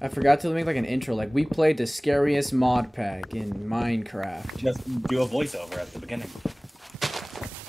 I forgot to make like an intro. Like we played the scariest mod pack in Minecraft. Just do a voiceover at the beginning.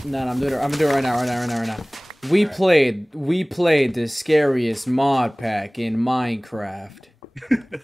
No, no, I'm doing it. I'm gonna do it right now, right now, right now, right now. We Alright. played. We played the scariest mod pack in Minecraft.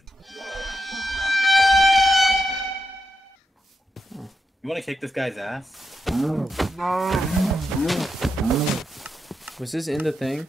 You want to kick this guy's ass? No. Was this in the thing?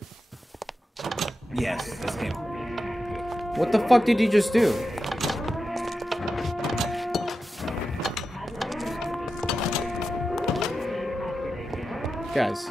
Yes, this game. What the fuck did you just do? Guys,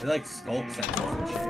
They're like sculk sensors and shit.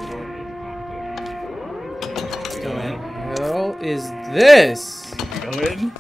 We go in. hell is this? Go in.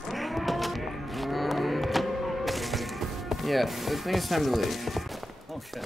Um, yeah, I think it's time to leave. Oh shit.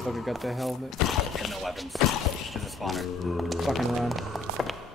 Motherfucker got the helmet. And no weapons. There's a spawner. Fucking run.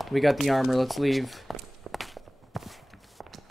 We got the armor. Let's leave.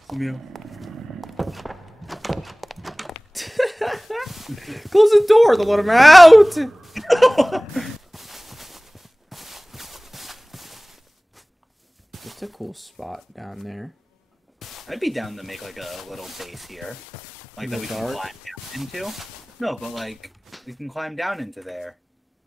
Come here. Close the door to let him out. It's a cool spot down there. I'd be down to make like a little base here, like In that we dark? can climb down into. No, but like we can climb down into there.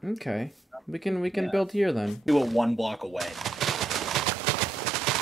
Okay, we can we can Yeah. build here then. Do it one block away.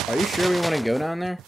Are you sure we want to go down there?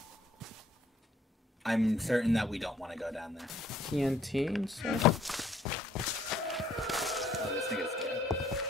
I'm certain that we don't want to go down there. TNT and stuff. Oh, this thing is dead.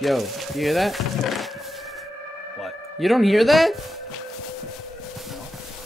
Yo, you hear that? What? You don't hear that?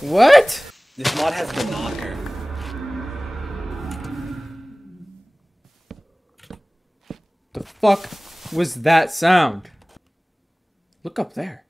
What? This mod has the knocker. Fuck was that sound? Look up there.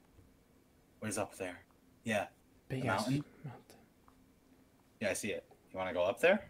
Where's up there? Yeah. Big The mountain? mountain. Yeah, I see it. You want to go up there?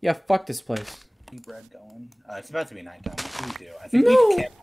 Yeah, fuck this place. Keep red going. Uh, it's about to be nighttime. What should we do? I think No. we, camp,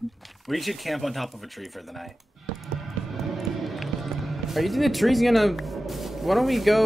we should camp on top of a tree for the night. Are you think the tree's gonna? Why don't we go?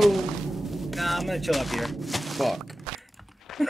Nah, I'm gonna chill up here. Fuck.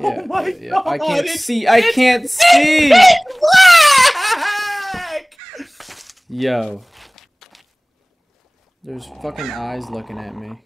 Yeah, oh my yeah, god! I can't it's see. I can't see. It's black! Yo. There's fucking eyes looking at me.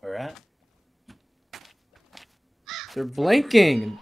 Where at? They're blinking.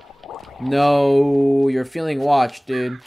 No, you're feeling watched, dude.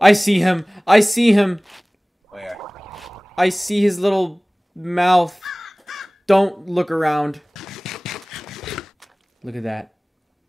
I see him. I see him. Where? I see his little mouth. Don't look around. Look at that.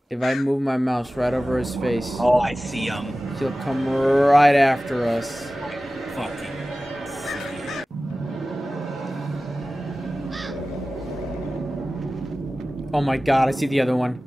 If I move my mouse right over his face, Oh, I see him. he'll come right after us. Fuck you. Oh my god, I see the other one.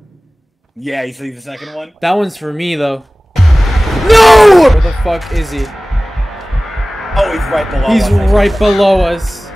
Yeah, you see the second one? That one's for me, though. No! Where the fuck is he? Oh, he's right below He's us. See right below us.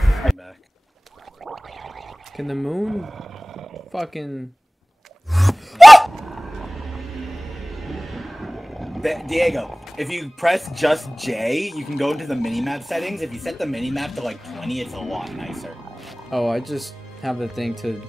Can the moon fucking... Diego, if you press just J, you can go into the minimap settings. If you set the minimap to like 20, it's a lot nicer. Oh, I just have the thing to...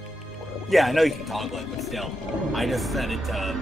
Yeah, I know you can toggle it, but still. I just set it to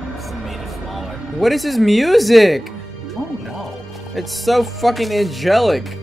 made it smaller. What is his music? Oh no. It's so fucking angelic.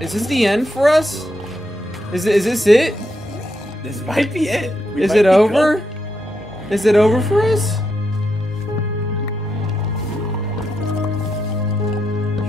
Is this the end for us? Is, is this it? This might be it. We Is it over? good. Is it over for us?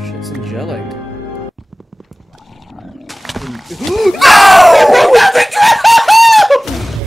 Shit's angelic.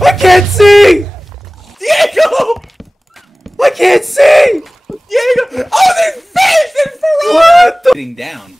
I can't see! Diego! I can't see! Diego! Oh, there's fish in Ferrari! What the? Sitting down.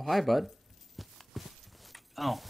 Oh, hi, bud. Oh.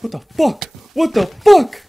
What the fuck? What the fuck?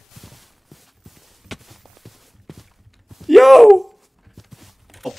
Yo! oh.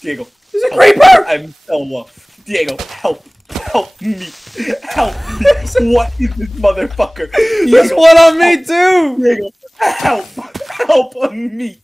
Diego. There's a help. creeper! I'm so low. Diego, help. Help me. Help me. what is this motherfucker? There's Diego, one on me too! Diego, help. Help me.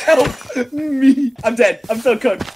Help me. I'm dead. I'm so cooked.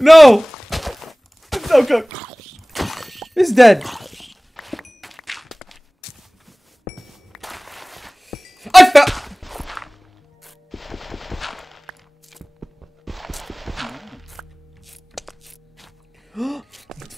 No! I'm so cooked. He's dead. I fell.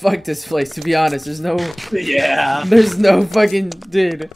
Fuck this place, to be honest. There's no Yeah. there's no fucking dude.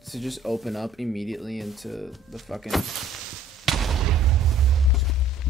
So just open up immediately into the fucking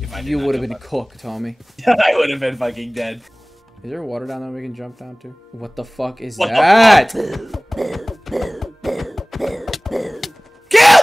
If I did You would have been cooked, Tommy. I would have been fucking dead. Is there water down there we can jump down to? What the fuck is What that? Kill!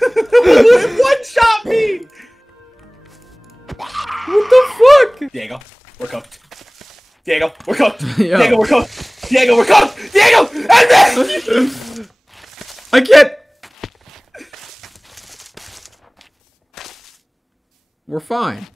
One shot me! What the fuck? Diego, we're cooked. Diego, we're cooked. Yo. Diego, we're cooked. Diego, we're cooked. Diego, and then. I can't. We're fine.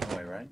Oh, wait, right?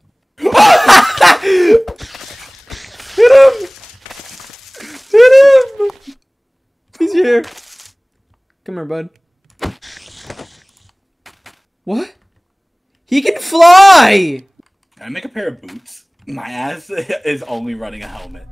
Hit him! Hit him! He's here. Come here, bud. What? He can fly! Can I make a pair of boots? My ass is only running a helmet.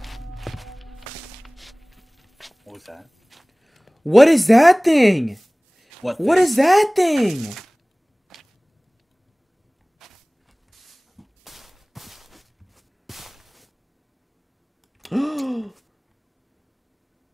What was that? What is that thing? What? What thing? is that thing?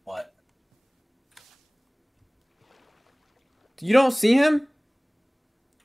What? You don't see him?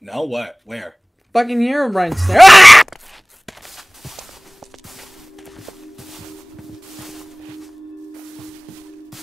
No, what? Where? Fucking hear him right there. Ah!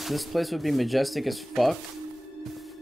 This place would be majestic as fuck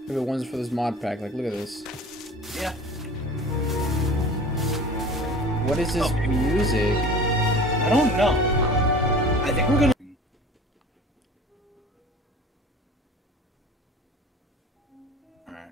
if it wasn't for this mod pack. Like, look at this. Yeah. What is this Oh. music? I don't know. I think we're gonna. Alright.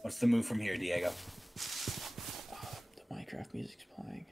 What's the move from here, Diego? Music's playing.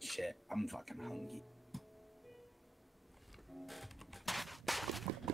Shit, I'm fucking hungry.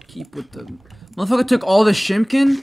Keep with the. Motherfucker took all the shimkin?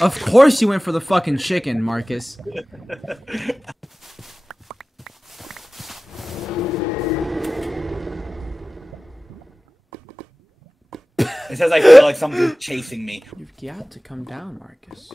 Of course you went for the fucking chicken, Marcus. It says I feel like something's chasing me. You've got to come down, Marcus.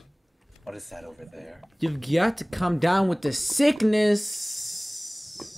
What is that over there? You've got to come down with the sickness.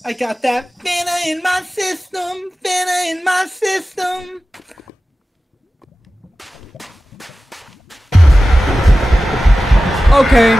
I got that finna in my system, finna in my system. Okay.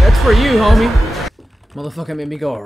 That's for you, homie. Motherfucker made me go.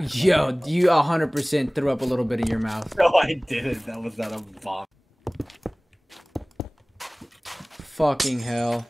Yo, you 100% threw up a little bit in your mouth. No, I didn't. That was not a bomb. Fucking hell.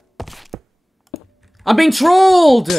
I'm being trolled!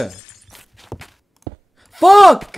Fuck!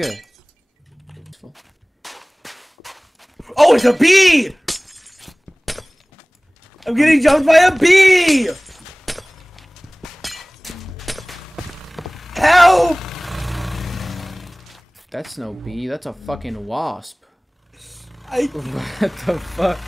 Oh, it's a bee! I'm getting jumped by a bee! Help! That's no bee, that's a fucking wasp. I What the fuck?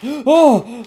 Oh!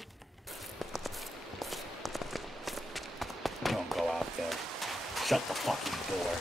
don't go out there. Shut the fucking door.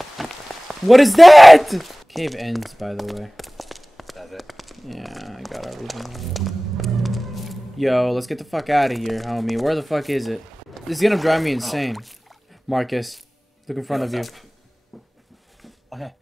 What is that? Cave ends, by the way. Does it? Yeah, I got everything. Yo, let's get the fuck out of here, homie. Where the fuck is it? This is gonna drive me insane. Marcus, look in front of you. what's Okay.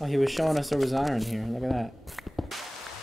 Oh, he was showing us there was iron here. Look at that.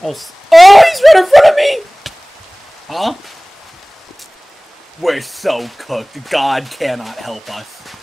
Oh, s- oh, he's right in front of me! Huh? We're so cooked. God cannot help us.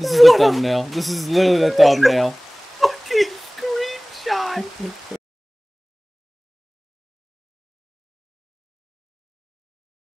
This is the thumbnail. This is literally the thumbnail.